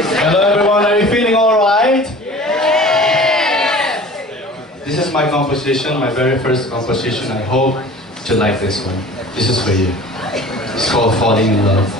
Hello everyone, are you feeling alright? Yes! This is my composition, my very first composition. I hope you like this one. This is for you. It's called Falling in Love.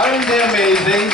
Aren't they amazing?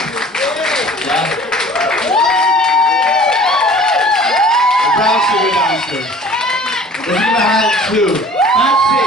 Yeah. The Brown Sugar Dancers. Let's give a hand to Patsy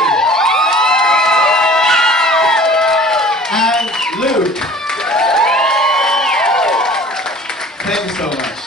and Luke. Thank you so much.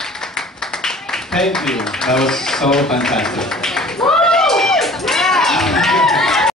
Thank you. That was so fantastic.